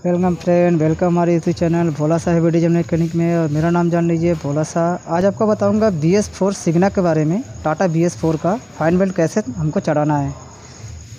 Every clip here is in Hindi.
वेलकम फ्रेंड, वेलकम हमारे यूट्यूब चैनल भोला सा है वीडियो मैकेनिक में और मेरा नाम जान लीजिए भोला सा आज आपको बताऊँगा बी एस फोर सिग्ना के बारे में, टाटा बी एस फोर का फाइन बेल्ट कैसे हमको चढ़ाना है।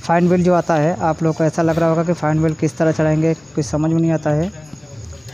फाइन बेल्ट जो आता है, आप लोग को ऐसा लग रहा होगा कि फाइन बेल्ट किस तरह चढ़ाएँगे, कुछ समझ में नहीं आता है।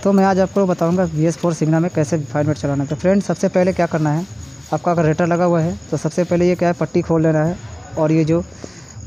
तो मैं आज आपको बताऊँगा बी एस फोर सिग्ना में कैसे फाइन बेल्ट चढ़ाना है। तो फ्रेंड, सबसे पहले क्या करना है, आपका अगर रेटर लगा हुआ है तो सबसे पहले ये क्या है, पट्टी खोल लेना है और ये जो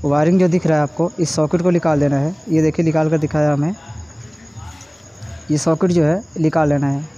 वायरिंग जो दिख रहा है आपको, इस सॉकेट को निकाल देना है। ये देखिए, निकाल कर दिखाया हमें। ये सॉकेट जो है, निकाल लेना है।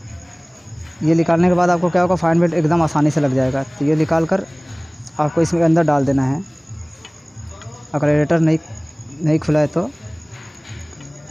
ये निकालने के बाद आपको क्या होगा फाइन बेल्ट एकदम आसानी से लग जाएगा। तो ये निकाल कर आपको इसमें अंदर डाल देना है। अगर रेटर नहीं नहीं खुला है तो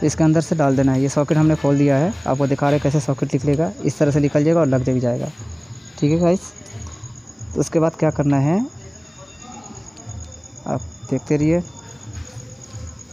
इसके अंदर से डाल देना है। ये सॉकेट हमने खोल दिया है। आपको दिखा रहे कैसे सॉकेट निकलेगा। इस तरह से निकल जाएगा और लग भी जाएगा। ठीक है गाइस तो उसके बाद क्या करना है? आप देखते रहिए।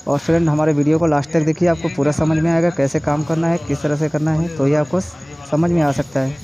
और फ्रेंड, हमारे वीडियो को लास्ट तक देखिए, आपको पूरा समझ में आएगा कैसे काम करना है, किस तरह से करना है तो ये आपको समझ में आ सकता है।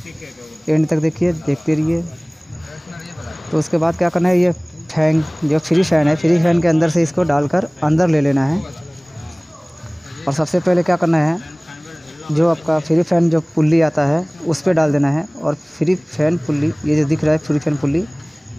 एंड तक देखिए, देखते रहिए। तो उसके बाद क्या करना है, ये फ़ैन जो फ्री फ़ैन है, फ्री फ़ैन के अंदर से इसको डालकर अंदर ले लेना है। और सबसे पहले क्या करना है, जो आपका फ्री फ़ैन जो पुल्ली आता है, उस पर डाल देना है। और फ्री फ़ैन पुल्ली, ये जो दिख रहा है, फ्री फ़ैन पुल्ली,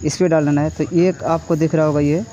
इस पर डाल देना है। तो एक आपको दिख रहा होगा ये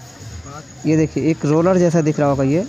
ये देखिए, एक रोलर जैसा दिख रहा होगा ये।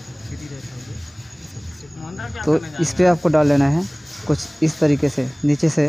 तो इस पर आपको डाल लेना है कुछ इस तरीके से, नीचे से।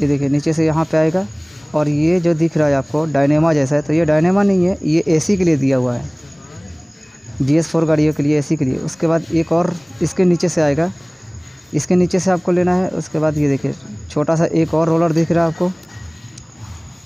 ये देखिए, नीचे से यहाँ पे आएगा। और ये जो दिख रहा है आपको, डायनेमा जैसा है तो ये डायनेमा नहीं है, ये एसी के लिए दिया हुआ है। बी एस फोर गाड़ियों के लिए एसी के लिए। उसके बाद एक और इसके नीचे से आएगा। इसके नीचे से आपको लेना है, उसके बाद ये देखिए, छोटा सा एक और रोलर दिख रहा है आपको।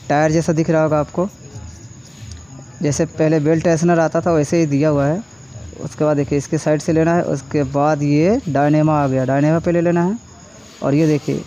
टायर जैसा दिख रहा होगा आपको। जैसे पहले बेल्ट टेसनर आता था, वैसे ही दिया हुआ है। उसके बाद देखिए, इसके साइड से लेना है, उसके बाद ये डायनेमा आ गया। डायनेमा पे ले लेना है। और ये देखिए,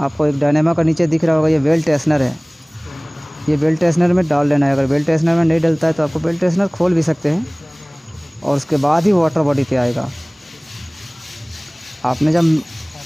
आपको एक डायनेमा का नीचे दिख रहा होगा, ये बेल्ट टेस्नर है। ये बेल्ट टेस्नर में डाल लेना है। अगर बेल्ट टेस्नर में नहीं डलता है तो आपको बेल्ट टेस्नर खोल भी सकते हैं। और उसके बाद ही वाटर बॉडी पे आएगा। आपने जब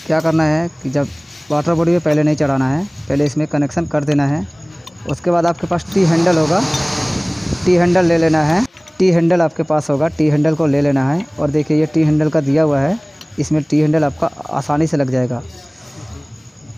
क्या करना है कि जब वाटर बॉडी पे पहले नहीं चढ़ाना है, पहले इसमें कनेक्शन कर देना है। उसके बाद आपके पास टी हैंडल होगा। टी हैंडल ले लेना है। टी हैंडल आपके पास होगा। टी हैंडल को ले लेना है। और देखिए, ये टी हैंडल का दिया हुआ है। इसमें टी हैंडल आपका आसानी से लग जाएगा।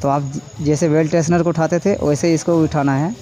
तो आप जैसे वेल टेस्नर को उठाते थे, वैसे ही इसको उठाना है।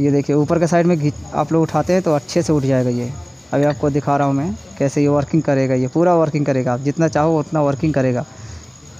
ये देखिए, ऊपर के साइड में आप लोग उठाते हैं तो अच्छे से उठ जाएगा ये। अभी आपको दिखा रहा हूँ मैं, कैसे ये वर्किंग करेगा। ये पूरा वर्किंग करेगा। आप जितना चाहो उतना वर्किंग करेगा।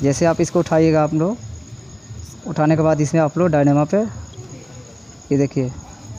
जैसे आप इसको उठाइएगा आप लोग, उठाने के बाद इसमें आप लोग डायनेमा पे, ये देखिए।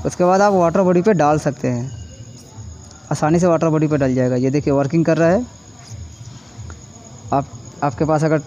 उसके बाद आप वाटर बॉडी पे डाल सकते हैं। आसानी से वाटर बॉडी पे डल जाएगा। ये देखिए वर्किंग कर रहा है। आप, आपके पास अगर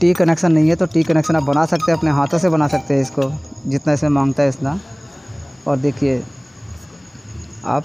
टी कनेक्शन नहीं है तो टी कनेक्शन आप बना सकते हैं, अपने हाथों से बना सकते हैं इसको, जितना इसमें माँगता है इतना। और देखिए, आप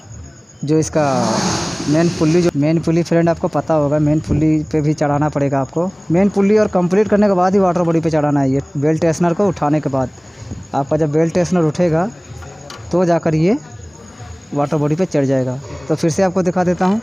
जो इसका मेन पुल्ली जो मेन पुल्ली फ्रेंड आपको पता होगा मेन पुल्ली पे भी चढ़ाना पड़ेगा आपको। मेन पुल्ली और कंप्लीट करने के बाद ही वाटर बॉडी पे चढ़ाना है ये। बेल्ट टेस्नर को उठाने के बाद। आपका जब बेल्ट टेस्नर उठेगा तो जाकर ये वाटर बॉडी पे चढ़ जाएगा। तो फिर से आपको दिखा देता हूँ।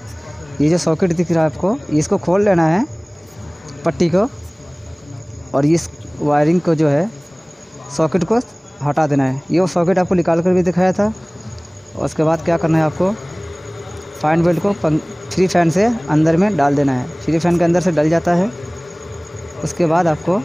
ये जो सॉकेट दिख रहा है आपको इसको खोल लेना है पट्टी को और इस वायरिंग को जो है सॉकेट को हटा देना है। ये सॉकेट आपको निकाल कर भी दिखाया था। और उसके बाद क्या करना है आपको? फाइन बेल्ट को फ्री फ़ैन से अंदर में डाल देना है। फ्री फ़ैन के अंदर से डल जाता है। उसके बाद आपको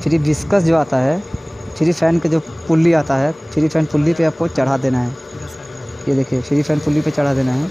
फ्री बिस्कस जो आता है फ्री फ़ैन के जो पुल्ली आता है फ्री फ़ैन पुल्ली पे आपको चढ़ा देना है। ये देखिए फ्री फ़ैन पुल्ली पे चढ़ा देना है।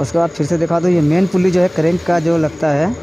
उसके बाद फिर से दिखा दो, ये मेन पुल्ली जो है करेंट का जो लगता है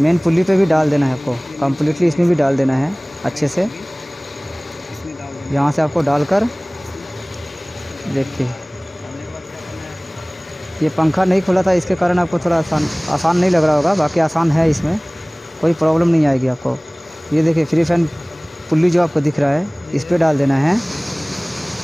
मेन पुल्ली पे भी डाल देना है आपको। कम्प्लीटली इसमें भी डाल देना है, अच्छे से। यहाँ से आपको डालकर, देखिए। ये पंखा नहीं खुला था, इसके कारण आपको थोड़ा आसान आसान नहीं लग रहा होगा, बाकी आसान है इसमें। कोई प्रॉब्लम नहीं आएगी आपको। ये देखिए फ्री फ़ैन पुल्ली जो आपको दिख रहा है, इस पर डाल देना है।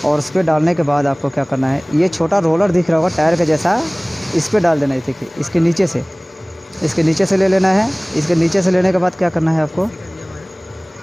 और उस पर डालने के बाद आपको क्या करना है, ये छोटा रोलर दिख रहा होगा टायर का जैसा, इस पर डाल देना है, देखिए, इसके नीचे से। इसके नीचे से ले लेना है। इसके नीचे से लेने के बाद क्या करना है आपको,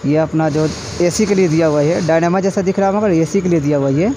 ये अपना जो एसी के लिए दिया हुआ है, डायनामा जैसा दिख रहा है, मगर एसी के लिए दिया हुआ है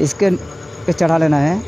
इसके पे चढ़ा लेना है।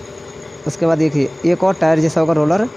उसके बाद देखिए, एक और टायर जैसा होगा रोलर,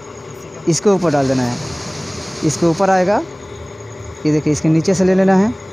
इसके ऊपर डाल देना है। इसके ऊपर आएगा। ये देखिए, इसके नीचे से ले लेना है।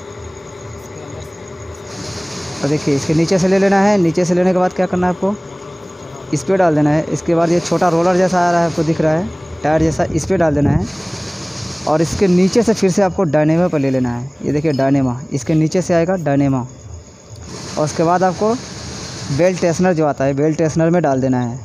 और देखिए, इसके नीचे से ले लेना है। नीचे से लेने के बाद क्या करना है आपको? इस पर डाल देना है। इसके बाद ये छोटा रोलर जैसा आ रहा है, आपको दिख रहा है। टायर जैसा इस पर डाल देना है। और इसके नीचे से फिर से आपको डायनेमा पर ले लेना है। ये देखिए, डायनेमा। इसके नीचे से आएगा डायनेमा। और उसके बाद आपको बेल्ट टेस्नर जो आता है, बेल्ट टेस्नर में डाल देना है।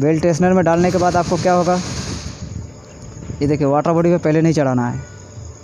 बेल्ट टेस्नर में डालने के बाद आपको क्या होगा? ये देखिए, वाटर बॉडी में पहले नहीं चढ़ाना है।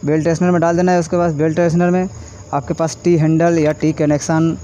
बेल्ट टेस्नर में डाल देना है। उसके बाद बेल्ट टेस्नर में आपके पास टी हैंडल या टी कनेक्शन,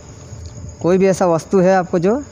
कोई भी ऐसा वस्तु है आपको जो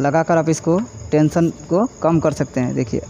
लगाकर आप इसको टेंशन को कम कर सकते हैं। देखिए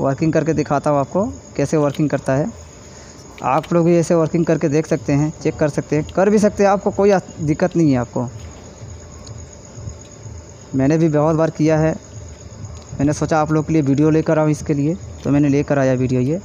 वर्किंग करके दिखाता हूँ आपको कैसे वर्किंग करता है। आप लोग भी ऐसे वर्किंग करके देख सकते हैं चेक कर सकते हैं, कर भी सकते हैं, आपको कोई दिक्कत नहीं है आपको। मैंने भी बहुत बार किया है। मैंने सोचा आप लोग के लिए वीडियो लेकर आऊँ इसके लिए तो मैंने लेकर आया वीडियो ये।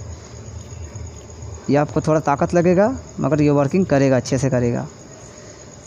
ये आपको थोड़ा ताकत लगेगा, मगर ये वर्किंग करेगा, अच्छे से करेगा।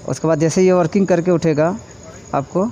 उसके बाद जैसे ये वर्किंग करके उठेगा, आपको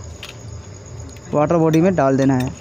वाटर बॉडी में डाल देना है।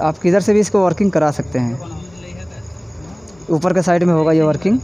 आप किधर से भी इसको वर्किंग करा सकते हैं। ऊपर के साइड में होगा ये वर्किंग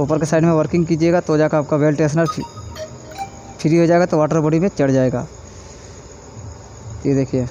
ऊपर के साइड में वर्किंग कीजिएगा तो जाकर आपका बेल्ट टेस्नर फ्री हो जाएगा तो वाटर बॉडी में चढ़ जाएगा। ये देखिए।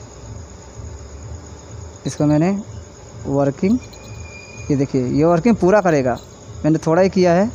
इसको मैंने वर्किंग ये देखिए, ये वर्किंग पूरा करेगा। मैंने थोड़ा ही किया है।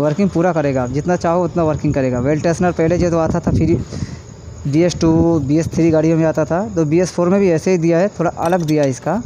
वर्किंग पूरा करेगा। जितना चाहो उतना वर्किंग करेगा। वेल टेस्नर पहले जो तो आता था, फिर B S two B S three गाड़ियों में आता था। तो बी एस फोर में भी ऐसे ही दिया है। थोड़ा अलग दिया है इसका।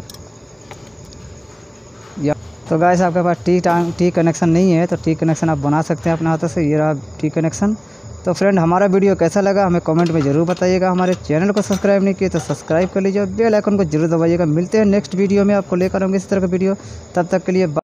या तो गाइस आपके पास टी टी कनेक्शन नहीं है तो टी कनेक्शन आप बना सकते हैं अपने हाथों से। ये रहा टी कनेक्शन तो फ्रेंड हमारा वीडियो कैसा लगा? हमें कमेंट में ज़रूर बताइएगा। हमारे चैनल को सब्सक्राइब नहीं किए तो सब्सक्राइब कर लीजिए बेल आइकन को ज़रूर दबाइएगा। मिलते हैं नेक्स्ट वीडियो में। आपको लेकर आऊँगी इस तरह का वीडियो तब तक के लिए